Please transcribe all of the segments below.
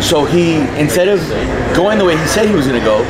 So he, instead of going the way he said he was gonna go,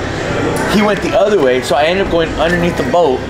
he went the other way. So I ended up going underneath the boat,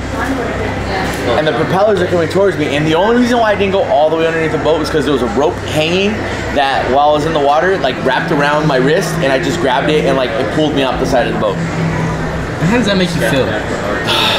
and the propellers are coming towards me. And the only reason why I didn't go all the way underneath the boat was because there was a rope hanging that, while I was in the water, like wrapped around my wrist, and I just grabbed it and like it pulled me off the side of the boat. How does that make you feel?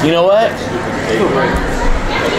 You know what?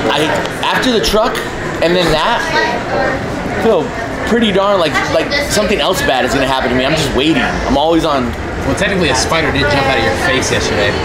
I after the truck and then that I feel pretty darn like like something else bad is gonna happen to me. I'm just waiting. I'm always on. Well, technically, a spider did jump out of your face yesterday.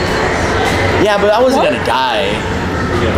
Yeah, but I wasn't gonna die.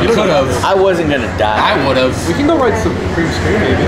You could have. I wasn't gonna die. I would have. We can go ride Supreme Scream maybe.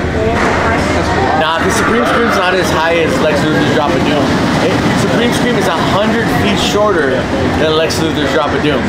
Nah, the Supreme Scream's not as high as Lex Luthor's Drop of Doom. It, Supreme Scream is a hundred feet shorter than Lex Luthor's Drop of Doom.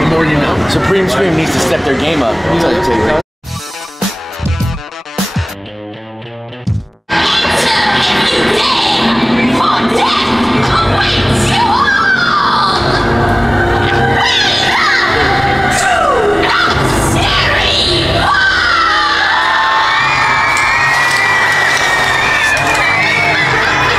The more you know. Supreme Scream needs to step their game up.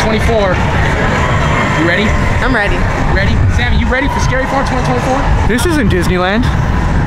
2024. You ready? I'm ready. Ready? Sammy, you ready for Scary Farm 2024? This isn't Disneyland.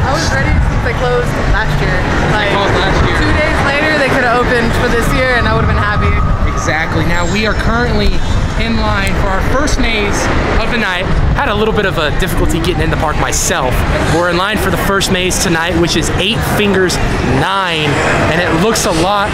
I was ready since they closed last year. Like closed last year. two days later, they could have opened for this year, and I would have been happy. Exactly. Now we are currently in line for our first maze of the night. Had a little bit of a difficulty getting in the park myself. We're in line for the first maze tonight, which is Eight Fingers Nine, and it looks a lot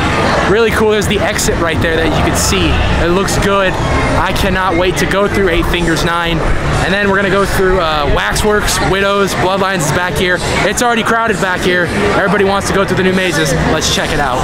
really cool. There's the exit right there that you can see. It looks good. I cannot wait to go through Eight Fingers Nine, and then we're gonna go through uh, Waxworks, Widows, Bloodlines is back here. It's already crowded back here. Everybody wants to go through the new mazes. Let's check it out.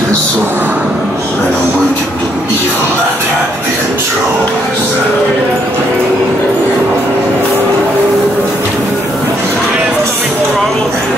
The soul, and awaken the evil that had been controlled.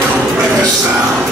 Don't make a sound.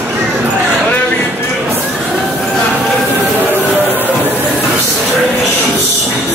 The sweet,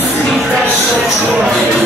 so draw me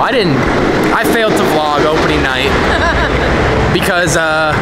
I didn't. I failed to vlog opening night because uh,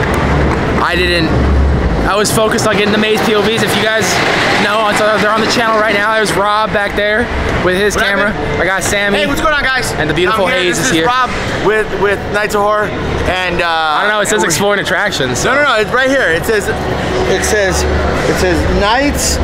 I didn't. I was focused on getting the maze POVs. If you guys know, it's, uh, they're on the channel right now. There's Rob back there with his camera. I got Sammy. Hey, what's going on, guys? And the beautiful I'm. Hayes this is here. Rob with with Nights of Horror, and uh, I don't know. It says exploring attractions. So. No, no, no. It's right here. It says, it says, it says Nights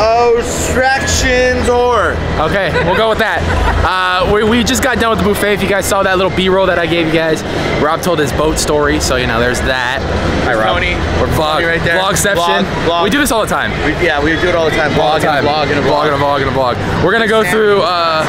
of Distractions Horror. Okay, we'll go with that. Uh, we, we just got done with the buffet. If you guys saw that little B-roll that I gave you guys, Rob told his boat story, so you know there's that. Hi, Rob. Tony. We're vlog, Tony right there. vlogception. Vlog, vlog. We do this all the time. We, yeah, we do it all the time. all Vlog the time. and a vlog and a vlog and a vlog. vlog and a vlog. We're gonna go through. Uh,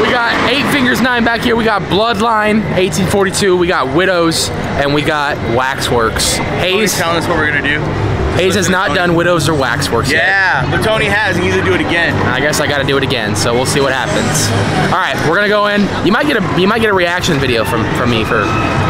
we got Eight Fingers Nine back here. We got Bloodline 1842. We got Widows, and we got Waxworks. Tony's Hayes telling us what we're gonna do. Hayes has not done Widows or Waxworks yet. Yeah, but Tony has. He needs to do it again. I guess I got to do it again, so we'll see what happens. All right, we're gonna go in. You might get a you might get a reaction video from from me for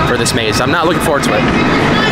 for this maze. I'm not looking forward to it.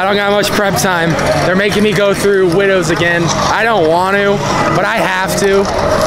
I don't. Got much prep time. They're making me go through Widows again. I don't want to, but I have to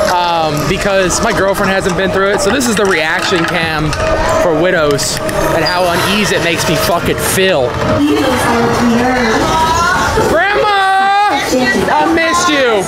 um, because my girlfriend hasn't been through it. So this is the reaction cam for Widows and how uneasy it makes me fucking feel. Grandma! I missed you.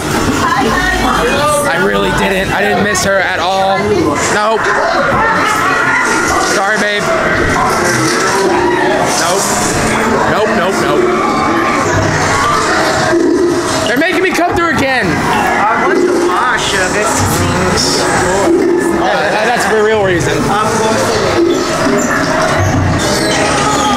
I really didn't. I didn't miss her at all. Nope. Sorry, babe. Nope. Nope, nope, nope.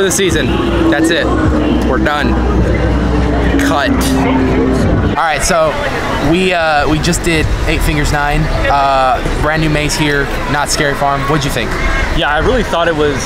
For the season. That's it. We're done. Cut. All right, so we uh, we just did Eight Fingers Nine, uh, brand new maze here, Knott's Scary Farm. What'd you think? Yeah, I really thought it was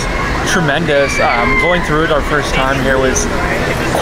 tremendous. Um, going through it our first time here was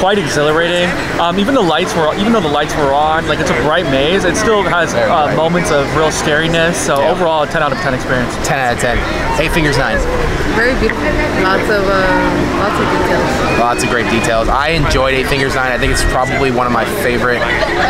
quite exhilarating. Um, even the lights were, even though the lights were on, like it's a bright maze, it still has uh, moments of real scariness. So Yeah. overall, a 10 out of 10 experience. 10 out of 10. Eight Fingers Nine. Very beautiful. Lots of uh, lots of details. Lots of great details. I enjoyed Eight Fingers Nine. I think it's probably one of my favorite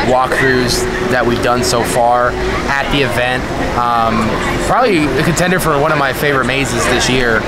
walkthroughs that we've done so far at the event. Um, probably a contender for one of my favorite mazes this year.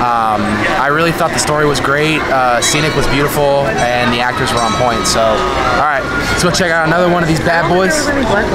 Um, I really thought the story was great. Uh, scenic was beautiful, and the actors were on point. So, all right, let's go check out another one of these bad boys. Black?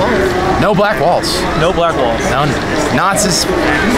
No black walls. No black walls. None. Knott's is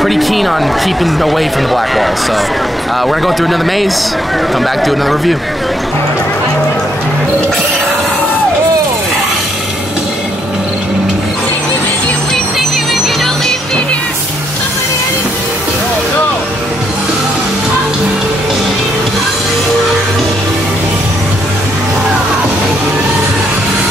pretty keen on keeping away from the black walls. So uh, we're gonna go through another maze, come back, do another review.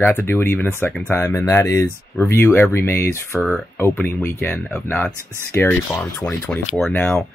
Forgot to do it even a second time, and that is review every maze for opening weekend of Knott's Scary Farm 2024. Now,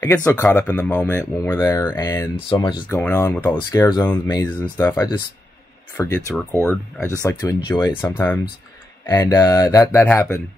I get so caught up in the moment when we're there, and so much is going on with all the scare zones, mazes, and stuff. I just forget to record. I just like to enjoy it sometimes, and uh, that that happened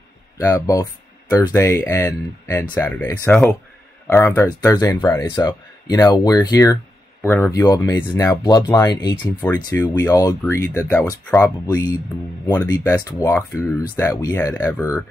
uh, both Thursday and and Saturday. So, or on Thursday, Thursday and Friday. So, you know, we're here. We're gonna review all the mazes now. Bloodline 1842. We all agreed that that was probably one of the best walkthroughs that we had ever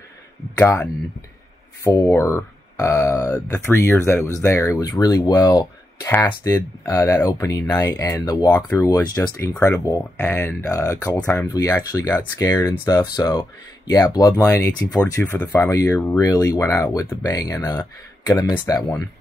gotten for uh, the three years that it was there. It was really well casted uh, that opening night, and the walkthrough was just incredible. And uh, a couple times we actually got scared and stuff. So yeah, Bloodline 1842 for the final year really went out with the bang, and uh, gonna miss that one.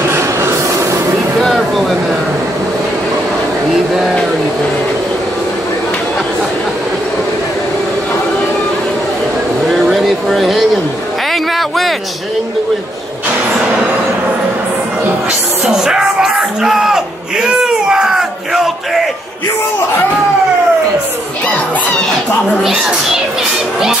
Hurt. Never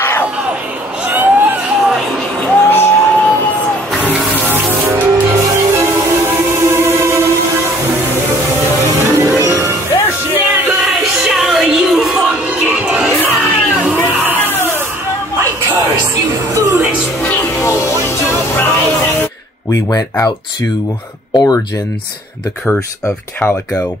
we went out to Origins, The Curse of Calico,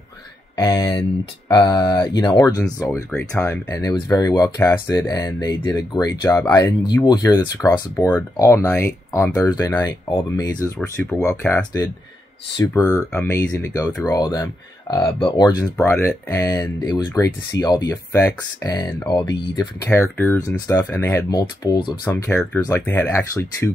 and uh, you know, Origins is always a great time, and it was very well casted, and they did a great job. I, and you will hear this across the board all night on Thursday night. All the mazes were super well casted, super amazing to go through all of them. Uh, but Origins brought it, and it was great to see all the effects and all the different characters and stuff. And they had multiples of some characters, like they had actually two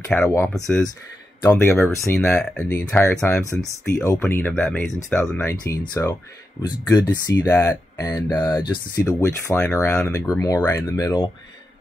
catawampuses. Don't think I've ever seen that in the entire time since the opening of that maze in 2019. So it was good to see that, and uh, just to see the witch flying around and the Grimoire right in the middle.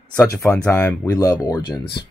Such a fun time. We love Origins.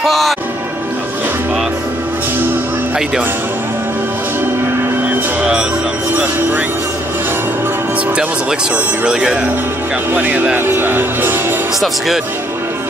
Bravo, round of applause. boss. How you doing? And for uh, some special drinks. Some Devil's Elixir would be really good. Yeah, got plenty of that. Uh, Stuff's good.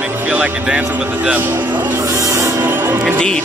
make you feel like you're dancing with the devil. Indeed.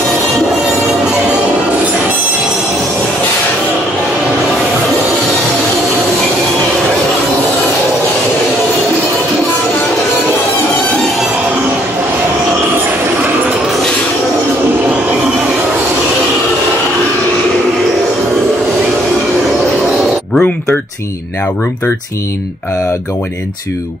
13. Now, Room 13, uh, going into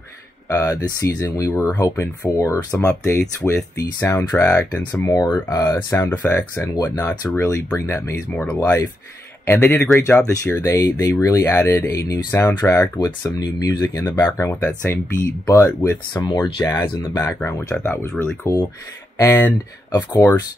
uh, this season, we were hoping for some updates with the soundtrack and some more uh, sound effects and whatnot to really bring that maze more to life. And they did a great job this year. They they really added a new soundtrack with some new music in the background with that same beat, but with some more jazz in the background, which I thought was really cool. And of course,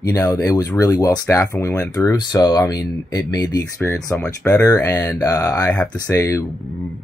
you know, it was really well staffed when we went through. So, I mean, it made the experience so much better. And uh, I have to say,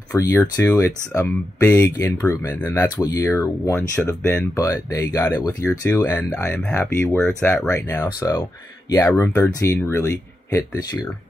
for year two, it's a big improvement. And that's what year one should have been, but they got it with year two. And I am happy where it's at right now. So, yeah, Room 13 really hit this year.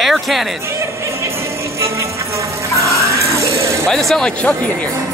Air cannon. Why does it sound like Chucky in here?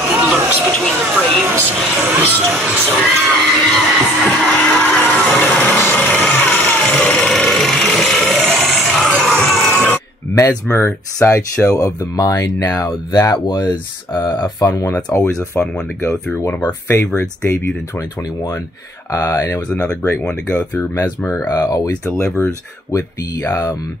Mesmer Sideshow of the Mind Now. That was uh, a fun one. That's always a fun one to go through. One of our favorites debuted in 2021. Uh, and it was another great one to go through. Mesmer uh, always delivers with the um,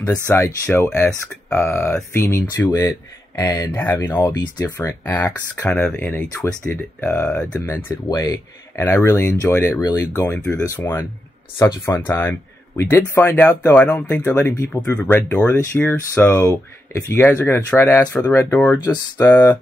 the sideshow esque uh, theming to it and having all these different acts kind of in a twisted, uh, demented way. And I really enjoyed it, really going through this one. Such a fun time. We did find out though, I don't think they're letting people through the red door this year. So if you guys are going to try to ask for the red door, just, uh,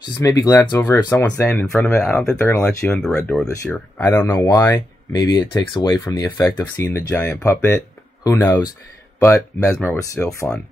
just maybe glance over if someone's standing in front of it. I don't think they're going to let you in the red door this year. I don't know why. Maybe it takes away from the effect of seeing the giant puppet. Who knows? But Mesmer was still fun.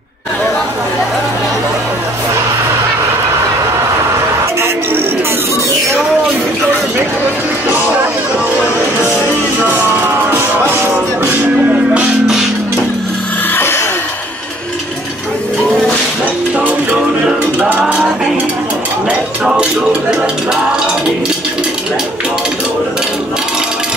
All go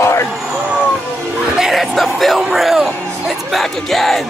popcorn! And it's the film reel! It's back again!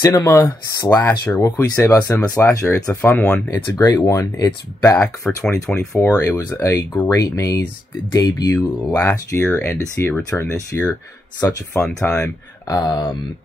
Cinema Slasher. What can we say about Cinema Slasher? It's a fun one. It's a great one. It's back for 2024. It was a great maze debut last year, and to see it return this year, such a fun time. Um,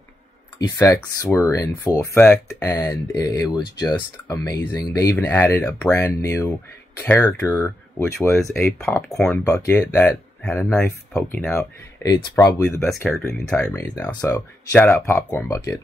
effects were in full effect, and it, it was just amazing. They even added a brand new character, which was a popcorn bucket that had a knife poking out. It's probably the best character in the entire maze now. So shout out Popcorn Bucket.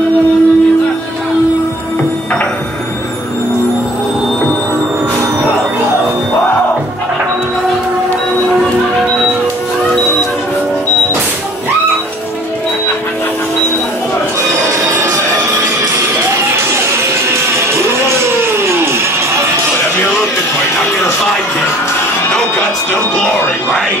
No glory, right?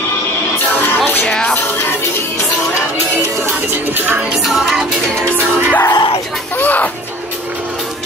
Oh, yeah.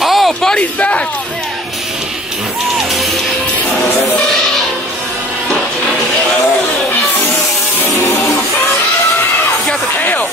Oh, buddy's back! You got the tail.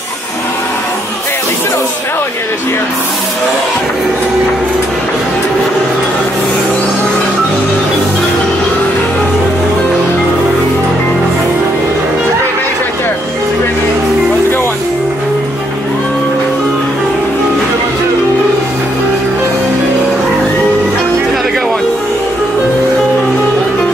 Hey, at least it don't smell in here this year.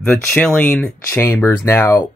The chilling chambers. Now,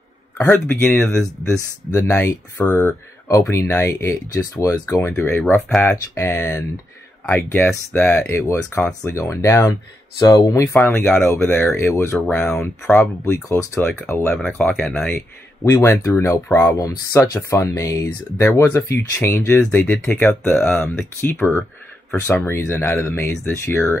I heard the beginning of this this the night for opening night. It just was going through a rough patch, and I guess that it was constantly going down. So when we finally got over there, it was around probably close to like eleven o'clock at night. We went through no problem. Such a fun maze. There was a few changes. They did take out the um, the keeper for some reason out of the maze this year,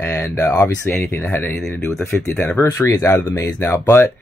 and uh, obviously anything that had anything to do with the 50th anniversary is out of the maze now. But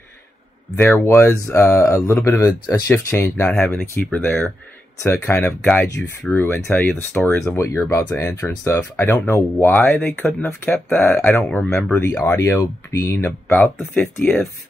there was uh, a little bit of a, a shift change not having the keeper there to kind of guide you through and tell you the stories of what you're about to enter and stuff. I don't know why they couldn't have kept that. I don't remember the audio being about the 50th.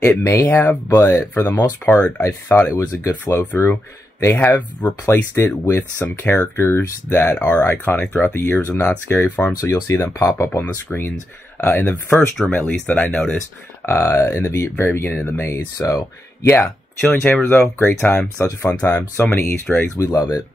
It may have, but for the most part, I thought it was a good flow through. They have replaced it with some characters that are iconic throughout the years of Knott's Scary Farm, so you'll see them pop up on the screens uh, in the first room, at least that I noticed uh, in the very beginning of the maze. So yeah, Chilling Chambers though, great time, such a fun time, so many Easter eggs, we love it.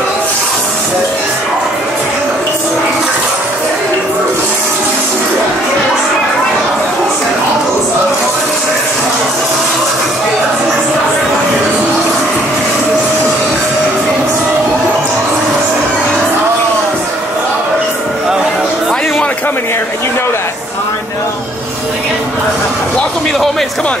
With the whole maze. Come on.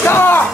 Stop!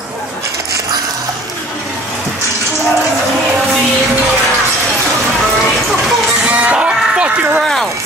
Stop fucking around.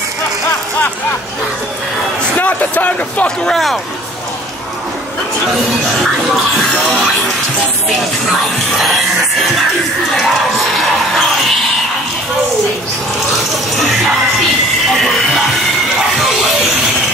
It's not the time to fuck around.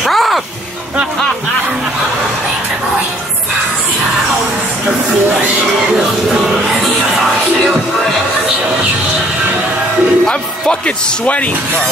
Rob! I'm fucking sweaty, bro.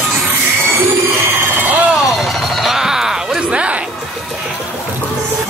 Oh, ah, what is that?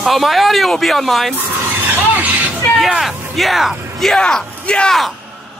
Oh, my audio will be on mine. Oh, shit! Yeah, yeah, yeah, yeah,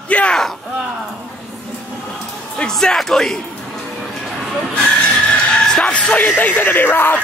yeah! Exactly! Stop swinging things into me, Rob!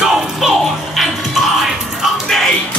Go forth and find a mate!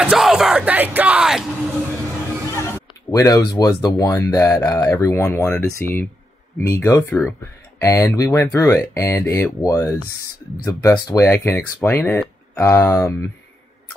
It's over, thank God! Widows was the one that uh, everyone wanted to see me go through. And we went through it, and it was the best way I can explain it. Um,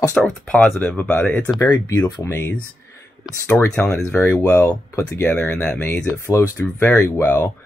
I'll start with the positive about it. It's a very beautiful maze. Storytelling is very well put together in that maze. It flows through very well.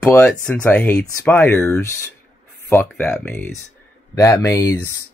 But since I hate spiders, fuck that maze. That maze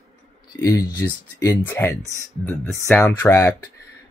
is just intense. The, the soundtrack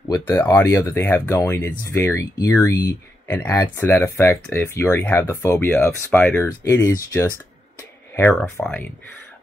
with the audio that they have going is very eerie and adds to that effect if you already have the phobia of spiders. It is just terrifying.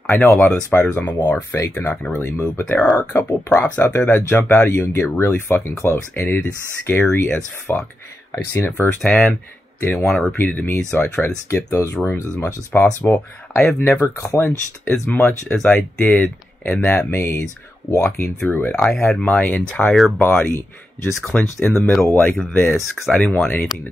I know a lot of the spiders on the wall are fake. They're not going to really move, but there are a couple props out there that jump out at you and get really fucking close, and it is scary as fuck. I've seen it firsthand. Didn't want it repeated to me, so I try to skip those rooms as much as possible. I have never clenched as much as I did in that maze walking through it. I had my entire body just clenched in the middle like this because I didn't want anything to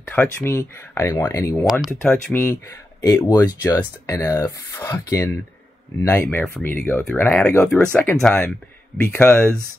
touch me. I didn't want anyone to touch me. It was just an, a fucking nightmare for me to go through. And I had to go through a second time because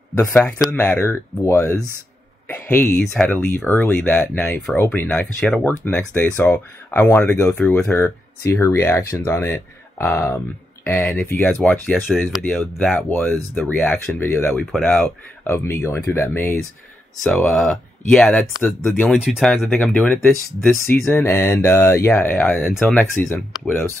the fact of the matter was Hayes had to leave early that night for opening night because she had to work the next day. So I wanted to go through with her, see her reactions on it. Um, and if you guys watched yesterday's video, that was the reaction video that we put out of me going through that maze. So, uh, yeah, that's the, the, the only two times I think I'm doing it this, this season. And, uh, yeah, I, until next season, Widows.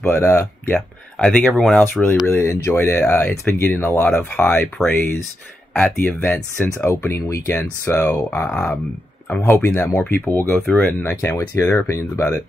But, uh, yeah, I think everyone else really, really enjoyed it. Uh, it's been getting a lot of high praise at the event since opening weekend. So, um, I'm hoping that more people will go through it and I can't wait to hear their opinions about it.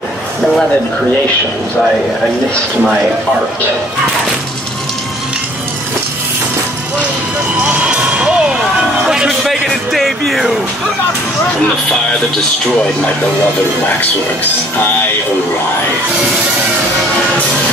Beloved creations, I, I missed my art. From the fire that destroyed my beloved waxworks, I arrive.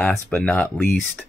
Last but not least,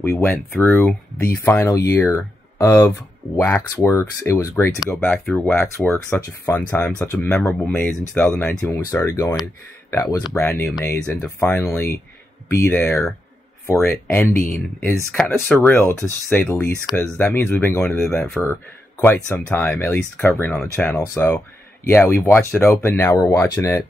we went through the final year of Waxworks. It was great to go back through Waxworks. Such a fun time, such a memorable maze in 2019 when we started going. That was a brand new maze. And to finally be there for it ending is kind of surreal to say the least because that means we've been going to the event for quite some time, at least covering on the channel. So, yeah, we've watched it open. Now we're watching it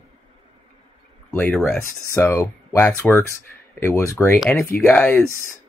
lay to rest. So, Waxworks, it was great. And if you guys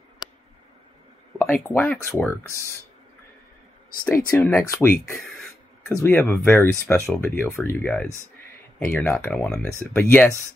like Waxworks, stay tuned next week because we have a very special video for you guys and you're not going to want to miss it. But yes,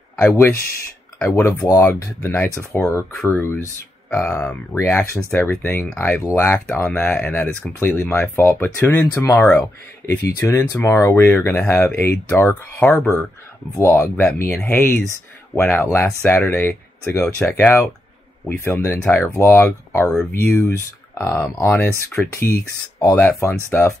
I wish I would have vlogged the Nights of Horror cruise um, reactions to everything. I lacked on that, and that is completely my fault. But tune in tomorrow. If you tune in tomorrow, we are going to have a Dark Harbor vlog that me and Hayes went out last Saturday to go check out. We filmed an entire vlog, our reviews, um, honest critiques, all that fun stuff.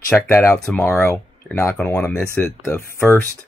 Check that out tomorrow. You're not going to want to miss it. The first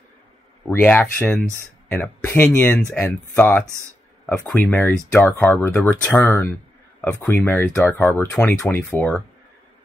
reactions and opinions and thoughts of Queen Mary's Dark Harbor, the return of Queen Mary's Dark Harbor 2024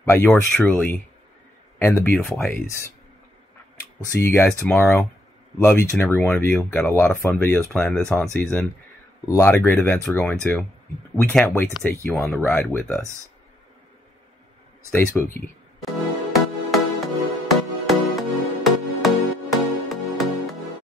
by yours truly and the beautiful Hayes. We'll see you guys tomorrow. Love each and every one of you. Got a lot of fun videos planned this haunt season. A lot of great events we're going to. We can't wait to take you on the ride with us. Stay spooky.